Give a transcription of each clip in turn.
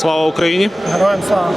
Слава Україні! Героям слава!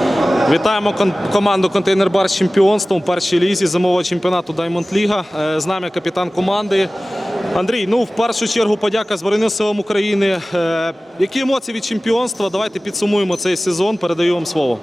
Вітаємо команду Контейнер Бар з чемпіонством у першій лізі зимового чемпіонату Diamond Ліга. Е, З нами капітан команди. Андрій, ну в першу чергу подяка Збройним силам України. Е, Які емоції від чемпіонства? Давайте підсумуємо цей сезон. Передаю вам слово.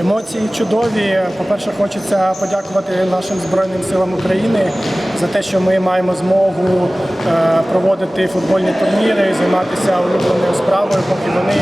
Емоції чудові. По-перше, хочеться подякувати нашим Збройним силам України за те, що ми маємо змогу е, проводити футбольні турніри, займатися улюбленою справою, поки вони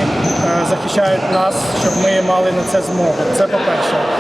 захищають нас, щоб ми мали на це змогу. Це по-перше. Е,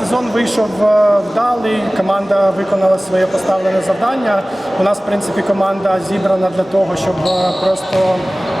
Сезон вийшов е, вдалий, команда виконала своє поставлене завдання. У нас, в принципі, команда зібрана для того, щоб е, просто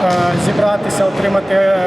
е, зібратися, отримати е,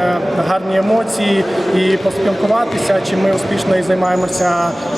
гарні емоції і поспілкуватися. Чим ми успішно і займаємося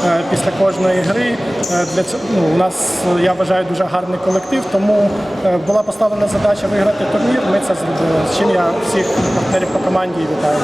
е, після кожної гри. Е, Для цього ну, у нас я вважаю дуже гарний колектив, тому е, була поставлена задача виграти турнір. Ми це зробили. З чим я всіх партнерів по команді вітаю.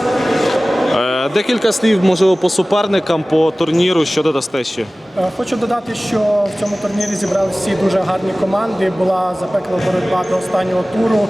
Е, Декілька слів, можливо, по суперникам по турніру. Що додасте ще? Е, Хочу додати, що в цьому турнірі зібрали всі дуже гарні команди. Була запекла боротьба до останнього туру.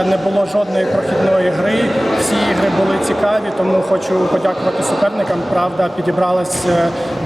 Е, Не було жодної прохідної гри. Всі ігри були цікаві, тому хочу подякувати суперникам. Правда, підібралась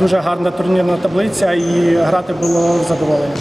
дуже гарна турнірна таблиця і грати було задоволення.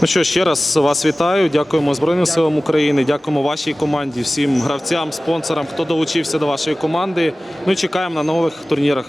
Ну що, ще раз вас вітаю. Дякуємо Збройним силам України. Дякуємо вашій команді, всім гравцям, спонсорам, хто долучився до вашої команди. Ну і чекаємо на нових турнірах.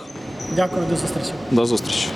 Дякую, до зустрічі. До зустрічі.